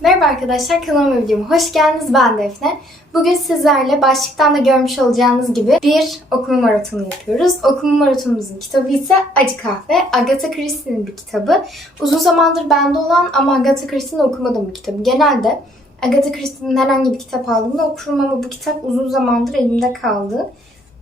Merhaba arkadaşlar kanalıma videoma hoş geldiniz. Ben Defne. Bugün sizlerle başlıktan da görmüş olacağınız gibi bir okuma maratonu yapıyoruz. Okuma maratonumuzun kitabı ise Acı Kahve. Agatha Christie'nin bir kitabı. Uzun zamandır bende olan ama Agatha Christie'nin okumadığım bir kitabı. Genelde Agatha Christie'nin herhangi bir kitap aldığımda okurum ama bu kitap uzun zamandır elimde kaldı.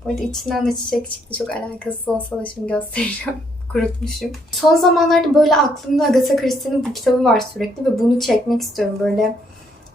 Bu arada içinden de çiçek çıktı. Çok alakasız olsa da şimdi göstereceğim. Kurutmuşum. Son zamanlarda böyle aklımda Agatha Christie'nin bu kitabı var sürekli ve bunu çekmek istiyorum. Böyle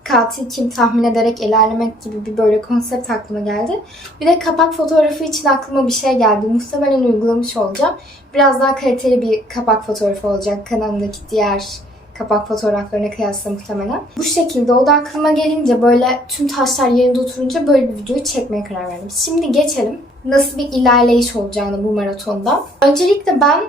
katil kim tahmin ederek ilerlemek gibi bir böyle konsept aklıma geldi. Bir de kapak fotoğrafı için aklıma bir şey geldi. Muhtemelen uygulamış olacağım. Biraz daha kaliteli bir kapak fotoğrafı olacak kanalımdaki diğer kapak fotoğraflarına kıyasla muhtemelen. Bu şekilde o da aklıma gelince böyle tüm taşlar yerinde oturunca böyle bir videoyu çekmeye karar verdim. Şimdi geçelim nasıl bir ilerleyiş olacağını bu maratonda. Öncelikle ben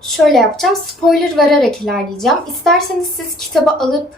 şöyle yapacağım. Spoiler vererek ilerleyeceğim. İsterseniz siz kitabı alıp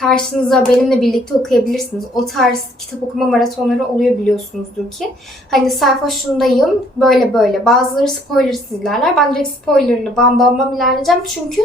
karşınıza benimle birlikte okuyabilirsiniz. O tarz kitap okuma maratonları oluyor biliyorsunuzdur ki. Hani sayfa şundayım, böyle böyle. Bazıları spoilersız ilerler. Ben direkt spoilerlı bam bam bam ilerleyeceğim. Çünkü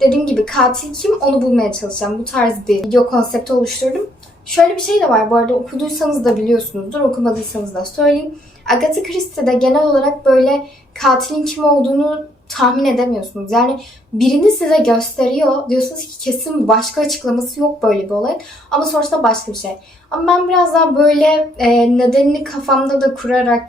dediğim gibi katil kim onu bulmaya çalışacağım. Bu tarz bir video konsepti oluşturdum. Şöyle bir şey de var bu arada okuduysanız da biliyorsunuzdur, okumadıysanız da söyleyeyim. Agatha Christie'de genel olarak böyle katilin kim olduğunu tahmin edemiyorsunuz. Yani birini size gösteriyor. Diyorsunuz ki kesin başka açıklaması yok böyle bir olay. Ama sonrasında başka bir şey. Ama ben biraz daha böyle e, nedenini kafamda da kurarak,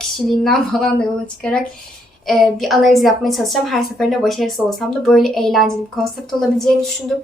kişiliğinden falan da yola çıkarak e, bir analiz yapmaya çalışacağım. Her seferinde başarısız olsam da böyle eğlenceli bir konsept olabileceğini düşündüm.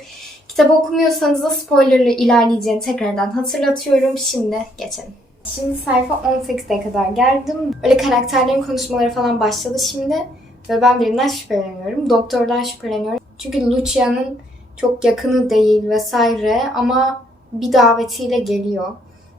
Kitabı okumuyorsanız da spoilerlı ilerleyeceğini tekrardan hatırlatıyorum. Şimdi geçelim. Şimdi sayfa 18'e kadar geldim. Öyle karakterlerin konuşmaları falan başladı şimdi. Ve ben birinden şüpheleniyorum. Doktordan şüpheleniyorum. Çünkü Lucia'nın çok yakını değil vesaire ama bir davetiyle geliyor.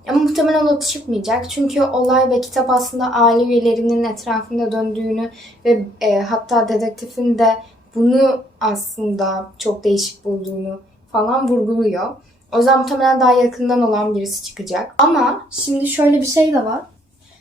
Ama muhtemelen o çıkmayacak. Çünkü olay ve kitap aslında aile üyelerinin etrafında döndüğünü ve e, hatta dedektifin de bunu aslında çok değişik bulduğunu falan vurguluyor. O yüzden muhtemelen daha yakından olan birisi çıkacak. Ama şimdi şöyle bir şey de var.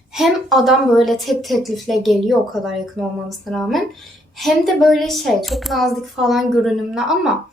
Hem adam böyle tek teklifle geliyor o kadar yakın olmamasına rağmen. Hem de böyle şey çok nazik falan görünümlü ama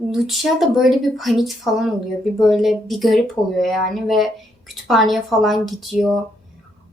Lucia da böyle bir panik falan oluyor. Bir böyle bir garip oluyor yani ve kütüphaneye falan gidiyor.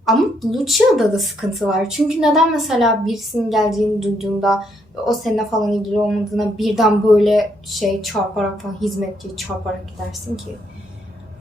Ama Lucia'da da sıkıntı var. Çünkü neden mesela birisinin geleceğini duyduğunda o seninle falan ilgili olmadığına birden böyle şey çarparak falan hizmetçiyi çarparak gidersin ki.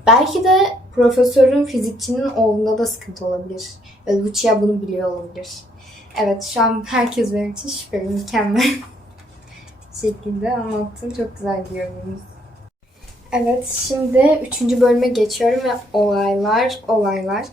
Belki de profesörün fizikçinin oğlunda da sıkıntı olabilir. Ve Lucia bunu biliyor olabilir. Evet şu an herkes benim için şüpheli mükemmel şekilde anlattım. Çok güzel gördünüz. Evet şimdi üçüncü bölüme geçiyorum ve olaylar olaylar.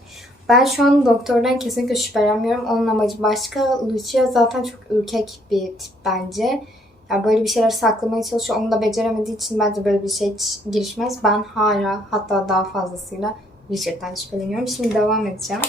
Ben şu an doktordan kesinlikle şüphelenmiyorum. Onun amacı başka. Lucia zaten çok ürkek bir tip bence. Yani böyle bir şeyler saklamaya çalışıyor. Onu da beceremediği için bence böyle bir şey girişmez. Ben hala hatta daha fazlasıyla Richard'dan şüpheleniyorum. Şimdi devam edeceğim.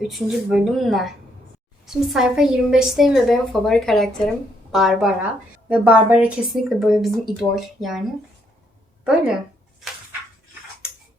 Üçüncü bölüm ne? Şimdi sayfa 25'teyim ve benim favori karakterim Barbara. Ve Barbara kesinlikle böyle bizim idol yani. Böyle.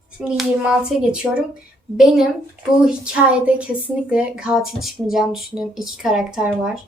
Şimdi 26'ya geçiyorum. Benim bu hikayede kesinlikle katil çıkmayacağını düşündüğüm iki karakter var.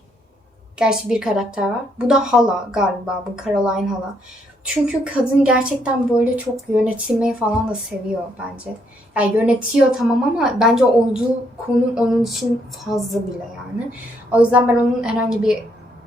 Gerçi bir karakter var. Bu da hala galiba. Bu Caroline hala. Çünkü kadın gerçekten böyle çok yönetilmeyi falan da seviyor bence. Yani yönetiyor tamam ama bence olduğu konum onun için fazla bile yani. O yüzden ben onun herhangi bir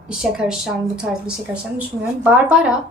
işe karışacağını, bu tarz bir işe karışacağını düşünmüyorum. Barbara,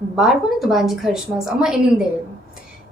Barbara da bence karışmaz ama emin değilim.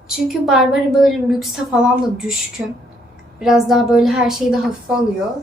Çünkü Barbara böyle lükse falan da düşkün. Biraz daha böyle her şeyi de hafif alıyor.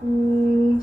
Hmm.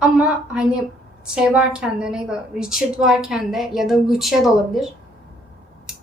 Ama hani şey varken de neydi? Richard varken de ya da Lucia da olabilir.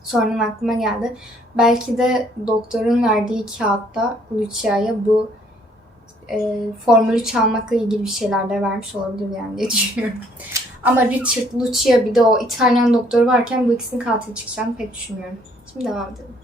Sonradan aklıma geldi. Belki de doktorun verdiği kağıtta Lucia'ya bu e, formülü çalmakla ilgili bir şeyler de vermiş olabilir yani diye düşünüyorum. Ama Richard, Lucia bir de o İtalyan doktoru varken bu ikisinin katil çıkacağını pek düşünmüyorum. Şimdi devam edelim.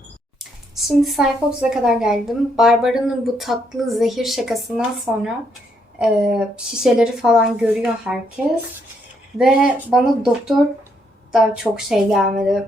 Şimdi sayfa 30'a kadar geldim. Barbara'nın bu tatlı zehir şakasından sonra e, şişeleri falan görüyor herkes. Ve bana doktor da çok şey gelmedi.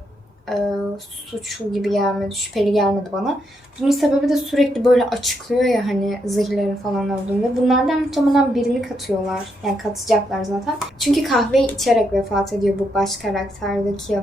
E, suçlu gibi gelmedi, şüpheli gelmedi bana. Bunun sebebi de sürekli böyle açıklıyor ya hani zehirlerin falan olduğunu. Bunlardan muhtemelen birini katıyorlar. Yani katacaklar zaten. Çünkü kahveyi içerek vefat ediyor bu baş karakterdeki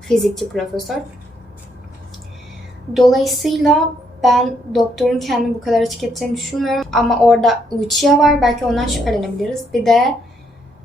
fizikçi profesör. Dolayısıyla ben doktorun kendini bu kadar açık edeceğini düşünmüyorum. Ama orada Lucia var. Belki ondan şüphelenebiliriz. Bir de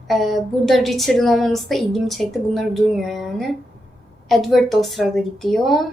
e, burada Richard'ın olmaması da ilgimi çekti. Bunları duymuyor yani. Edward da o sırada gidiyor.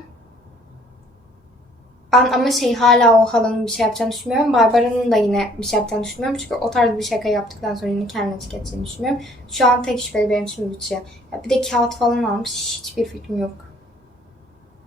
Ben ama şey hala o halanın bir şey yapacağını düşünmüyorum. Barbara'nın da yine bir şey yapacağını düşünmüyorum. Çünkü o tarz bir şaka yaptıktan sonra yine kendini açık edeceğini düşünmüyorum. Şu an tek şüpheli benim için Lucia. Ya bir de kağıt falan almış. Hiçbir fikrim yok.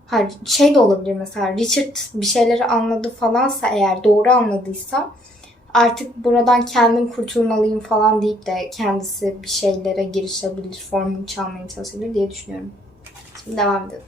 Hayır şey de olabilir mesela Richard bir şeyleri anladı falansa eğer doğru anladıysa artık buradan kendim kurtulmalıyım falan deyip de kendisi bir şeylere girişebilir, formülü çalmaya çalışabilir diye düşünüyorum. Devam edelim.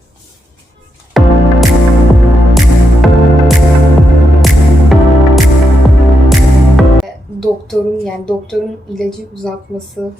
doktorun yani doktorun ilacı uzatması,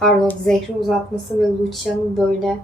pardon zehri uzatması ve Lucia'nın böyle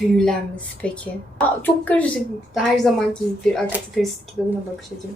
büyülenmesi peki. Aa, çok karışık. Her zamanki bir Agatha Christie kitabına bakış açım.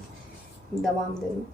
Devam edelim.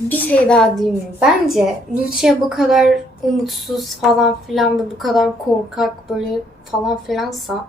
Bir şey daha diyeyim mi? Bence Lucia bu kadar umutsuz falan filan ve bu kadar korkak böyle falan filansa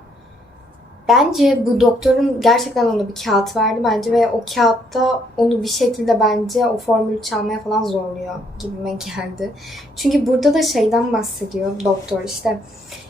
Bence bu doktorun gerçekten ona bir kağıt verdi bence ve o kağıtta onu bir şekilde bence o formülü çalmaya falan zorluyor gibime geldi. Çünkü burada da şeyden bahsediyor doktor işte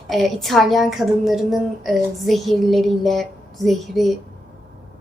e, İtalyan kadınlarının e, zehirleriyle zehri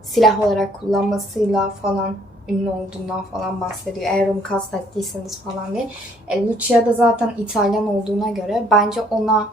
silah olarak kullanmasıyla falan ünlü olduğundan falan bahsediyor. Eğer onu kastettiyseniz falan diye. E, Lucia da zaten İtalyan olduğuna göre bence ona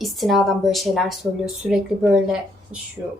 istinaden böyle şeyler söylüyor. Sürekli böyle şu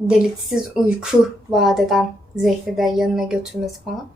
deliksiz uyku vaat eden zehri de yanına götürmesi falan.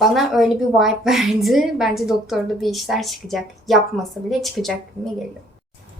Bana öyle bir vibe verdi. Bence doktorda bir işler çıkacak. Yapmasa bile çıkacak gibi geliyor.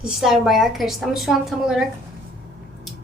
İşler bayağı karıştı ama şu an tam olarak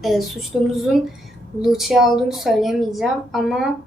e, suçlumuzun Lucia olduğunu söyleyemeyeceğim ama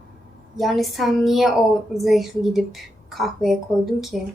yani sen niye o zehri gidip kahveye koydun ki?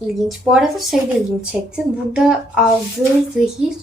İlginç. Bu arada şey de ilginç çekti. Burada aldığı zehir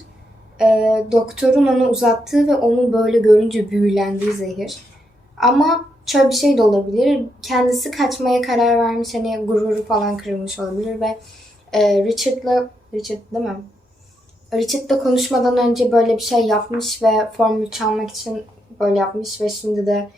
e, doktorun onu uzattığı ve onu böyle görünce büyülendiği zehir. Ama şöyle bir şey de olabilir. Kendisi kaçmaya karar vermiş. Hani gururu falan kırılmış olabilir ve e, Richard'la Richard değil mi? Richard'la konuşmadan önce böyle bir şey yapmış ve formül çalmak için böyle yapmış ve şimdi de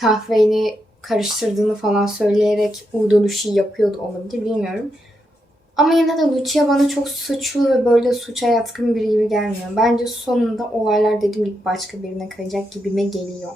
kahveni karıştırdığını falan söyleyerek U dönüşü yapıyordu olabilir bilmiyorum. Ama yine de Lucia bana çok suçlu ve böyle suça yatkın biri gibi gelmiyor. Bence sonunda olaylar dediğim gibi başka birine kayacak gibime geliyor.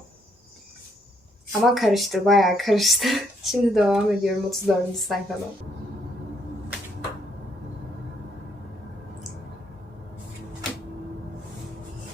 Ama karıştı, bayağı karıştı. Şimdi devam ediyorum 34. sayfada.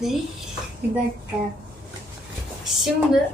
Ne? Bir dakika. Şimdi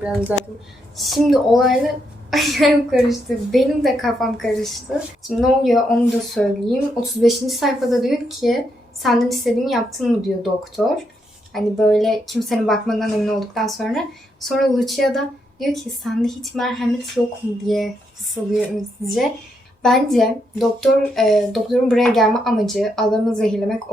biraz zaten. Şimdi olaylar Ayağım karıştı. Benim de kafam karıştı. Şimdi ne oluyor onu da söyleyeyim. 35. sayfada diyor ki senden istediğimi yaptın mı diyor doktor. Hani böyle kimsenin bakmadan emin olduktan sonra. Sonra Lucia da diyor ki sende hiç merhamet yok mu diye fısıldıyor ümitsizce. Bence doktor e, doktorun buraya gelme amacı adamı zehirlemek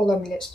olabilir.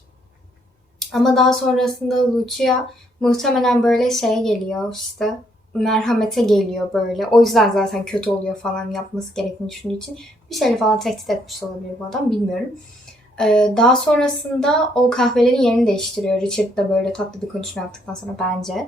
Ama daha sonrasında Lucia muhtemelen böyle şeye geliyor işte merhamete geliyor böyle. O yüzden zaten kötü oluyor falan yapması gerektiğini düşündüğü için. Bir şeyle falan tehdit etmiş olabilir bu adam bilmiyorum. Ee, daha sonrasında o kahvelerin yerini değiştiriyor. Richard da böyle tatlı bir konuşma yaptıktan sonra bence.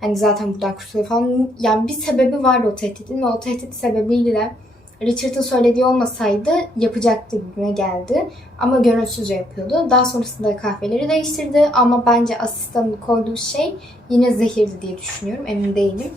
Hani zaten buradan kurtuluyor falan. Yani bir sebebi vardı o tehditin ve o tehdit sebebiyle Richard'ın söylediği olmasaydı yapacaktı gibime geldi. Ama gönülsüzce yapıyordu. Daha sonrasında kahveleri değiştirdi ama bence asistanın koyduğu şey yine zehirdi diye düşünüyorum. Emin değilim.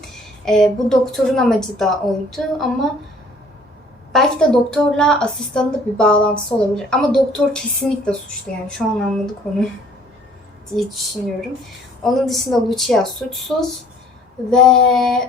E, bu doktorun amacı da oydu ama belki de doktorla asistanın da bir bağlantısı olabilir. Ama doktor kesinlikle suçlu yani. Şu an anladık onu diye düşünüyorum. Onun dışında Lucia suçsuz. Ve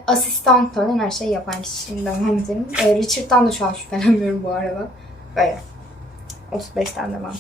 asistan falan her şeyi yapan kişi. Şimdi devam edelim. E, Richard'dan da şu an şüphelenmiyorum bu arada. Böyle. 35'ten devam.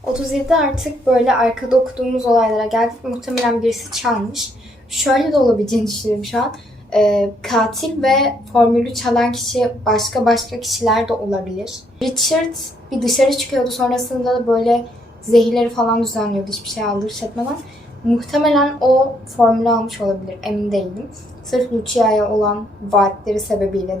37 artık böyle arkada okuduğumuz olaylara geldik. Muhtemelen birisi çalmış. Şöyle de olabileceğini düşünüyorum şu an. E, katil ve formülü çalan kişi başka başka kişiler de olabilir. Richard bir dışarı çıkıyordu. Sonrasında da böyle zehirleri falan düzenliyordu hiçbir şey aldırış etmeden. Muhtemelen o formülü almış olabilir. Emin değilim. Sırf Lucia'ya olan vaatleri sebebiyle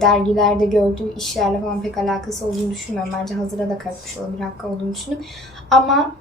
dergilerde gördüğü işlerle falan pek alakası olduğunu düşünmüyorum. Bence hazıra da karışmış olabilir. Hakkı olduğunu düşündüm. Ama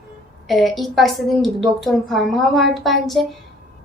e, ilk başta dediğim gibi doktorun parmağı vardı bence.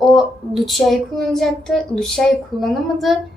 O Lucia'yı kullanacaktı. Lucia'yı kullanamadı.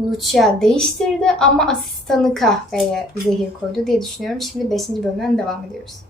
Lucia değiştirdi ama asistanı kahveye zehir koydu diye düşünüyorum. Şimdi 5. bölümden devam ediyoruz.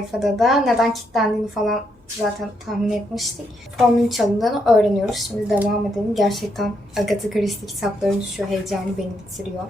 Sayfada da neden kilitlendiğini falan zaten tahmin etmiştik. Formül çalındığını öğreniyoruz. Şimdi devam edelim. Gerçekten Agatha Christie kitapları şu heyecanı beni bitiriyor.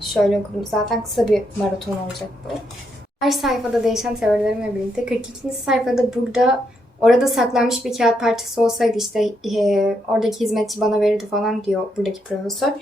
Şöyle okudum. Zaten kısa bir maraton olacak bu. Her sayfada değişen teorilerimle birlikte 42. sayfada burada orada saklanmış bir kağıt parçası olsaydı işte e, oradaki hizmetçi bana verirdi falan diyor buradaki profesör.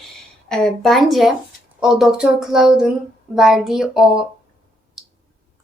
E, bence o Dr. Cloud'un verdiği o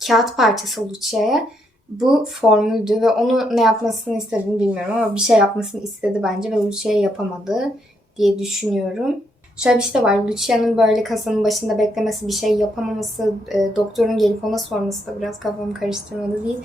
kağıt parçası Lucia'ya bu formüldü ve onu ne yapmasını istediğini bilmiyorum ama bir şey yapmasını istedi bence ve Lucia'ya yapamadı diye düşünüyorum. Şöyle bir şey de var. Lucia'nın böyle kasanın başında beklemesi, bir şey yapamaması, e, doktorun gelip ona sorması da biraz kafamı karıştırmadı değil.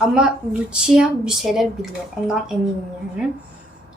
Ama Lucia bir şeyler biliyor. Ondan eminim yani.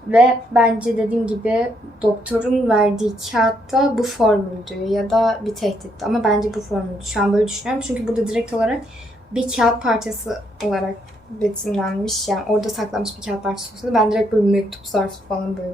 Ve bence dediğim gibi doktorun verdiği kağıtta bu formüldü ya da bir tehditti. Ama bence bu formüldü. Şu an böyle düşünüyorum. Çünkü burada direkt olarak bir kağıt parçası olarak betimlenmiş. Yani orada saklanmış bir kağıt parçası olsaydı ben direkt böyle mektup zarfı falan böyle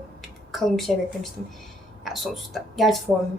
kalın bir şey beklemiştim. Yani sonuçta. Gerçi formül.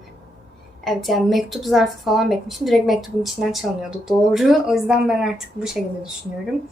Evet yani mektup zarfı falan beklemiştim. Direkt mektubun içinden çalınıyordu. Doğru. O yüzden ben artık bu şekilde düşünüyorum.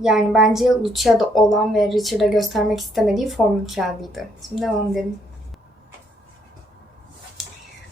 Yani bence Lucia'da olan ve Richard'a göstermek istemediği formül kağıdıydı. Şimdi devam edelim.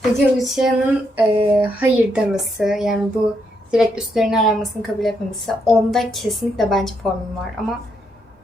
Peki Lucia'nın e, hayır demesi, yani bu direkt üstlerini aranmasını kabul etmemesi, onda kesinlikle bence formül var ama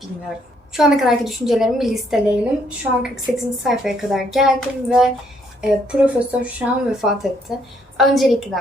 bilmiyorum. Şu ana kadarki düşüncelerimi listeleyelim. Şu an 48. sayfaya kadar geldim ve e, profesör şu an vefat etti. Öncelikle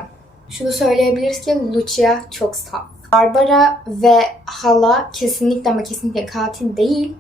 şunu söyleyebiliriz ki Lucia çok saf. Barbara ve hala kesinlikle ama kesinlikle katil değil.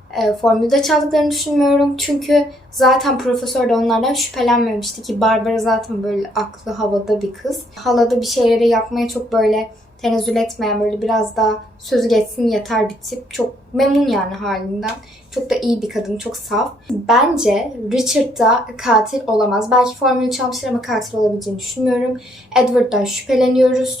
E, formülde çaldıklarını düşünmüyorum. Çünkü zaten profesör de onlardan şüphelenmemişti ki Barbara zaten böyle aklı havada bir kız. Hala da bir şeyleri yapmaya çok böyle tenezzül etmeyen böyle biraz daha sözü geçsin yeter bir tip. Çok memnun yani halinden. Çok da iyi bir kadın, çok saf. Bence Richard da katil olamaz. Belki formülü çalmıştır ama katil olabileceğini düşünmüyorum. Edward'dan şüpheleniyoruz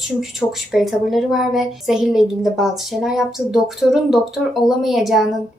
çünkü çok şüpheli tavırları var ve zehirle ilgili de bazı şeyler yaptı. Doktorun doktor olamayacağının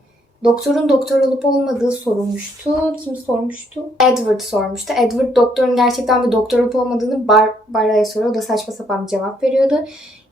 Doktorun doktor olup olmadığı sorulmuştu. Kim sormuştu? Edward sormuştu. Edward doktorun gerçekten bir doktor olup olmadığını Bar Bara'ya soruyor. O da saçma sapan bir cevap veriyordu.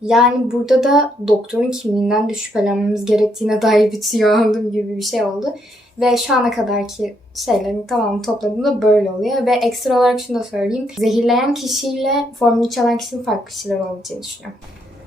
Yani burada da doktorun kimliğinden de şüphelenmemiz gerektiğine dair bir tüyo aldım gibi bir şey oldu. Ve şu ana kadarki şeylerin tamamını topladığımda böyle oluyor. Ve ekstra olarak şunu da söyleyeyim. Zehirleyen kişiyle formülü çalan kişinin farklı kişiler olabileceğini düşünüyorum.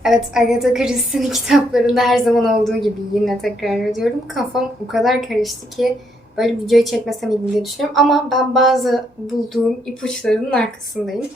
Evet Agatha Christie'nin kitaplarında her zaman olduğu gibi yine tekrar ediyorum. Kafam o kadar karıştı ki böyle videoyu çekmesem iyi diye düşünüyorum. Ama ben bazı bulduğum ipuçlarının arkasındayım.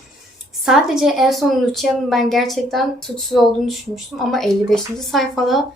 Sadece en son Lucia'nın ben gerçekten suçsuz olduğunu düşünmüştüm. Ama 55. sayfada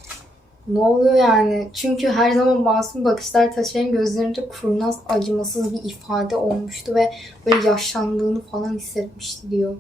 ne oluyor yani? Çünkü her zaman masum bakışlar taşıyan gözlerinde kurnaz, acımasız bir ifade olmuştu ve böyle yaşlandığını falan hissetmişti diyor.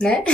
Ne?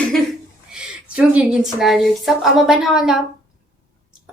Çok ilginç ilerliyor kitap ama ben hala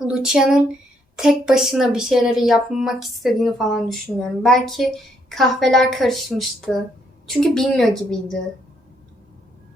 Lucia'nın tek başına bir şeyleri yapmak istediğini falan düşünmüyorum. Belki kahveler karışmıştı. Çünkü bilmiyor gibiydi.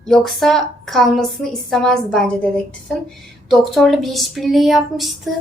Yoksa kalmasını istemezdi bence dedektifin. Doktorla bir işbirliği yapmıştı.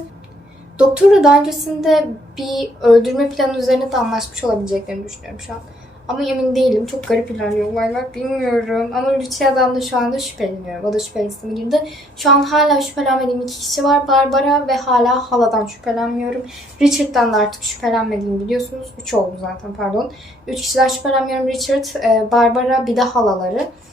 Doktorla daha öncesinde bir öldürme planı üzerine de anlaşmış olabileceklerini düşünüyorum şu an. Ama emin değilim. Çok garip ilerliyor olaylar. Bilmiyorum. Ama Lucia'dan da şu anda şüpheleniyorum. O da şüphe listeme girdi. Şu an hala şüphelenmediğim iki kişi var. Barbara ve hala haladan şüphelenmiyorum. Richard'dan da artık şüphelenmediğimi biliyorsunuz. Üç oldu zaten pardon. Üç kişiden şüphelenmiyorum. Richard, e, Barbara bir de halaları.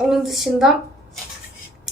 Onun dışında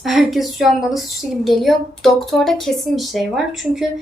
herkes şu an bana suçlu gibi geliyor. Doktorda kesin bir şey var. Çünkü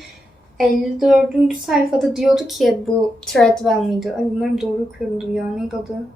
54. sayfada diyordu ki bu Treadwell mıydı? Ay umarım doğru okuyorumdur ya. Neydi adı?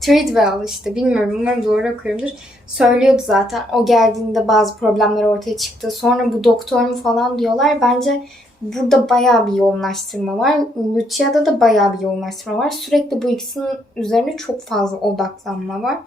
Treadwell işte bilmiyorum umarım doğru okuyorumdur. Söylüyordu zaten o geldiğinde bazı problemler ortaya çıktı. Sonra bu doktor mu falan diyorlar. Bence burada bayağı bir yoğunlaştırma var. Lucia'da da bayağı bir yoğunlaştırma var. Sürekli bu ikisinin üzerine çok fazla odaklanma var.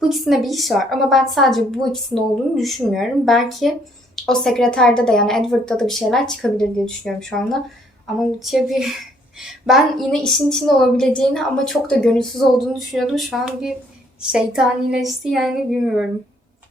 Bu ikisinde bir iş var ama ben sadece bu ikisinde olduğunu düşünmüyorum. Belki o sekreterde de yani Edward'da da bir şeyler çıkabilir diye düşünüyorum şu anda. Ama Lucia bir... ben yine işin içinde olabileceğini ama çok da gönülsüz olduğunu düşünüyordum. Şu an bir şeytanileşti yani bilmiyorum.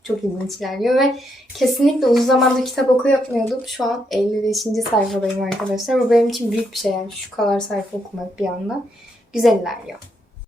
Çok ilginç ilerliyor ve kesinlikle uzun zamandır kitap okuyamıyordum. Şu an 55. sayfadayım arkadaşlar. Bu benim için büyük bir şey yani şu kadar sayfa okumak bir anda. Güzel ilerliyor.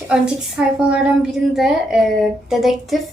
Önceki sayfalardan birinde e, dedektif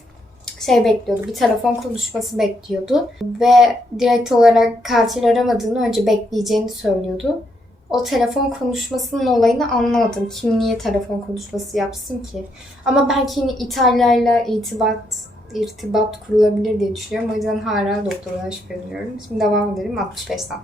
şey bekliyordu. Bir telefon konuşması bekliyordu. Ve direkt olarak katil aramadığını önce bekleyeceğini söylüyordu. O telefon konuşmasının olayını anlamadım. Kim niye telefon konuşması yapsın ki? Ama belki yine İtalya'yla irtibat irtibat kurulabilir diye düşünüyorum. O yüzden hala doktordan şüpheleniyorum. Şimdi devam edelim 65'ten.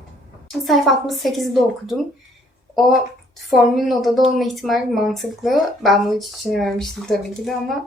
Şimdi sayfa 68'i de okudum. O formülün odada olma ihtimali mantıklı. Ben bunu hiç düşünmemiştim tabii ki de ama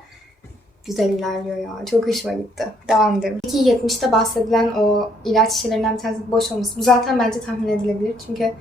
güzel ilerliyor ya. Çok hoşuma gitti. Devam edelim. 2.70'te bahsedilen o ilaç şişelerinden bir tanesi boş olması. Bu zaten bence tahmin edilebilir. Çünkü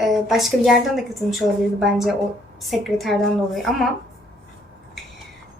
e, başka bir yerden de katılmış olabilirdi bence o sekreterden dolayı ama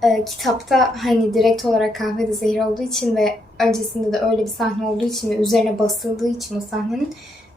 e, kitapta hani direkt olarak kahvede zehir olduğu için ve öncesinde de öyle bir sahne olduğu için ve üzerine basıldığı için o sahnenin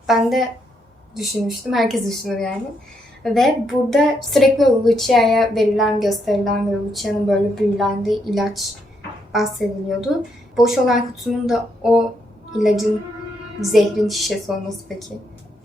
ben de düşünmüştüm. Herkes düşünür yani. Ve burada sürekli Lucia'ya verilen, gösterilen ve Lucia'nın böyle büyülendiği ilaç bahsediliyordu. Boş olan kutunun da o ilacın zehrin şişesi olması peki.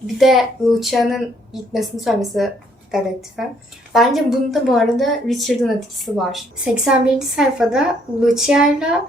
Bir de Lucia'nın gitmesini söylemesi dedektife. Bence bunda bu arada Richard'ın etkisi var. 81. sayfada Lucia ile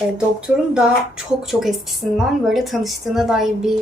e, doktorun daha çok çok eskisinden böyle tanıştığına dair bir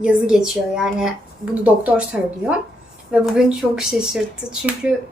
yazı geçiyor. Yani bunu doktor söylüyor. Ve bu beni çok şaşırttı. Çünkü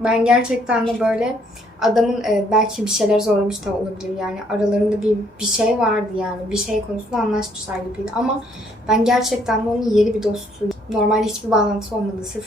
ben gerçekten de böyle adamın e, belki bir şeyler zorlamış da olabilir. Yani aralarında bir bir şey vardı yani. Bir şey konusunda anlaşmışlar gibiydi. Ama ben gerçekten de onun yeni bir dostu. Normalde hiçbir bağlantısı olmadı. Sırf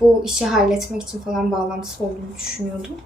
bu işi halletmek için falan bağlantısı olduğunu düşünüyordum.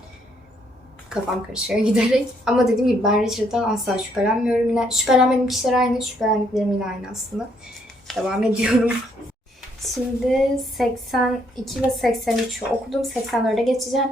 Kafam karışıyor giderek. Ama dediğim gibi ben Richard'dan asla şüphelenmiyorum. Yine şüphelenmediğim kişiler aynı, şüphelendiklerim yine aynı aslında. Devam ediyorum. Şimdi 82 ve 83'ü okudum. 84'e geçeceğim.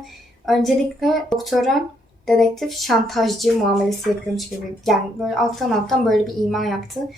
Öncelikle doktora dedektif şantajcı muamelesi yapıyormuş gibi. Yani böyle alttan alttan böyle bir iman yaptı.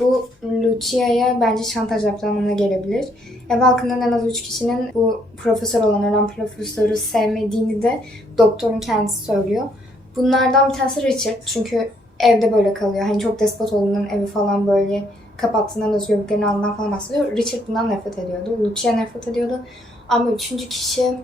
Bu Lucia'ya bence şantaj yaptığı anlamına gelebilir. Ev halkından en az 3 kişinin bu profesör olan ölen profesörü sevmediğini de doktorun kendisi söylüyor. Bunlardan bir tanesi Richard. Çünkü evde böyle kalıyor. Hani çok despot olduğundan evi falan böyle kapattığından, özgürlüklerini aldığından falan bahsediyor. Richard bundan nefret ediyordu. Lucia nefret ediyordu. Ama üçüncü kişi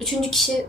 üçüncü kişi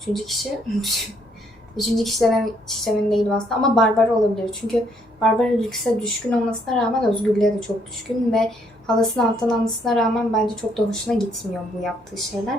üçüncü kişi üçüncü kişiden hiç emin değilim aslında ama Barbara olabilir. Çünkü Barbara lükse düşkün olmasına rağmen özgürlüğe de çok düşkün ve halasının alttan almasına rağmen bence çok da hoşuna gitmiyor bu yaptığı şeyler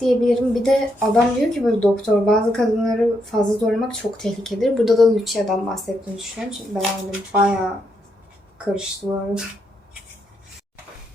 diyebilirim. Bir de adam diyor ki böyle doktor bazı kadınları fazla zorlamak çok tehlikedir. Burada da Lucia'dan bahsettiğini düşünüyorum. Çünkü ben anladım bayağı karıştı bu.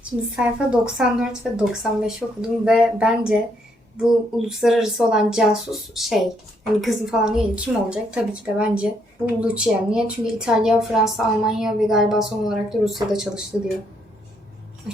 Şimdi sayfa 94 ve 95 okudum ve bence bu uluslararası olan casus şey hani kızım falan değil kim olacak? Tabii ki de bence bu Lucia. Niye? Çünkü İtalya, Fransa, Almanya ve galiba son olarak da Rusya'da çalıştı diyor.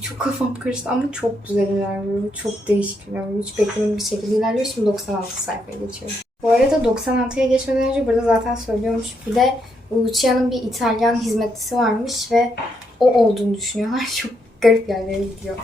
Çok kafam karıştı ama çok güzel ilerliyor. Çok değişik ilerliyor. Hiç beklemediğim bir şekilde ilerliyor. Şimdi 96 sayfaya geçiyorum. Bu arada 96'ya geçmeden önce burada zaten söylüyormuş. Bir de Lucia'nın bir İtalyan hizmetlisi varmış ve o olduğunu düşünüyorlar. Çok garip yerlere gidiyor.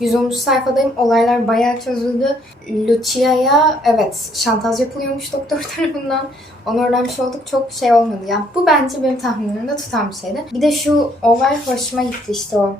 110. sayfadayım. Olaylar bayağı çözüldü. Lucia'ya evet şantaj yapılıyormuş doktor tarafından. Onu öğrenmiş olduk. Çok şey olmadı. Yani bu bence benim tahminlerimde tutan bir şeydi. Bir de şu olay hoşuma gitti işte o.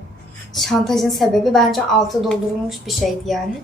Şantajın sebebi bence altı doldurulmuş bir şeydi yani.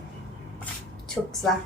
Çok güzel.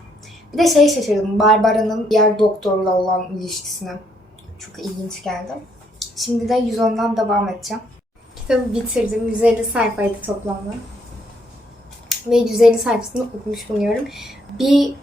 Bir de şey şaşırdım. Barbara'nın diğer doktorla olan ilişkisine. Çok ilginç geldi. Şimdi de 110'dan devam edeceğim. Kitabı bitirdim. 150 sayfaydı toplamda. Ve 150 sayfasını okumuş bulunuyorum. Bir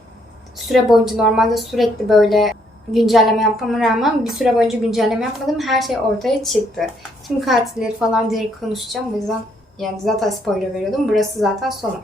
süre boyunca normalde sürekli böyle güncelleme yapmama rağmen bir süre boyunca güncelleme yapmadım. Her şey ortaya çıktı. Şimdi katilleri falan direkt konuşacağım. O yüzden yani zaten spoiler veriyordum. Burası zaten sonu.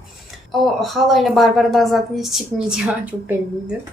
O halayla Barbara'dan zaten hiç çıkmayacağı çok belliydi.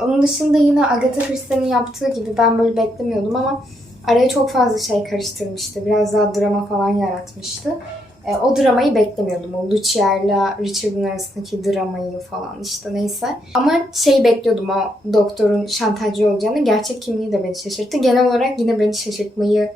Onun dışında yine Agatha Christie'nin yaptığı gibi ben böyle beklemiyordum ama araya çok fazla şey karıştırmıştı. Biraz daha drama falan yaratmıştı. E, o dramayı beklemiyordum. O Lucia ile Richard'ın arasındaki dramayı falan işte neyse. Ama şey bekliyordum o doktorun şantajcı olacağını. Gerçek kimliği de beni şaşırttı. Genel olarak yine beni şaşırtmayı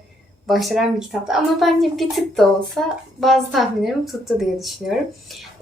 başaran bir kitaptı. Ama bence bir tık da olsa bazı tahminlerim tuttu diye düşünüyorum.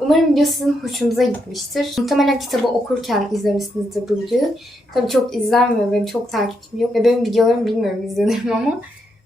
Umarım video sizin hoşunuza gitmiştir. Muhtemelen kitabı okurken izlemişsinizdir bu videoyu. Tabii çok izlenmiyor. Benim çok takipçim yok. Ve benim videolarım bilmiyorum izlenir mi ama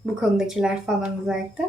bu konudakiler falan özellikle.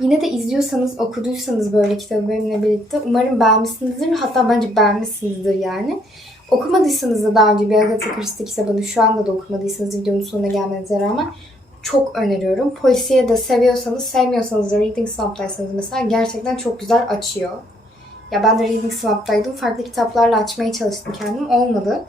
Yine de izliyorsanız, okuduysanız böyle kitabı benimle birlikte umarım beğenmişsinizdir. Hatta bence beğenmişsinizdir yani. Okumadıysanız da daha önce bir Agatha Christie kitabını şu anda da okumadıysanız videonun sonuna gelmenize rağmen çok öneriyorum. Polisiye de seviyorsanız, sevmiyorsanız da Reading Slump'taysanız mesela gerçekten çok güzel açıyor. Ya ben de Reading Slump'taydım. Farklı kitaplarla açmaya çalıştım kendim. Olmadı.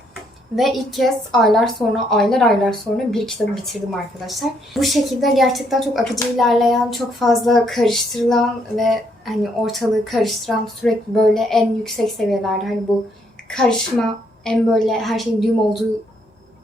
Ve ilk kez aylar sonra, aylar aylar sonra bir kitabı bitirdim arkadaşlar. Bu şekilde gerçekten çok akıcı ilerleyen, çok fazla karıştırılan ve hani ortalığı karıştıran sürekli böyle en yüksek seviyelerde hani bu karışma en böyle her şeyin düğüm olduğu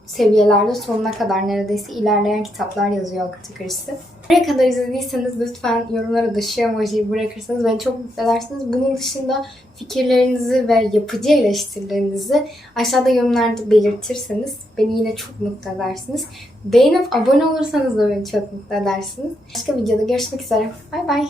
seviyelerde sonuna kadar neredeyse ilerleyen kitaplar yazıyor Christie. Buraya kadar izlediyseniz lütfen yorumlara da şu emojiyi bırakırsanız beni çok mutlu edersiniz. Bunun dışında fikirlerinizi ve yapıcı eleştirilerinizi aşağıda yorumlarda belirtirseniz beni yine çok mutlu edersiniz. Beğenip abone olursanız da beni çok mutlu edersiniz. Başka videoda görüşmek üzere. Bay bay.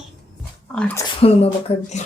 Artık fonuma bakabilirim.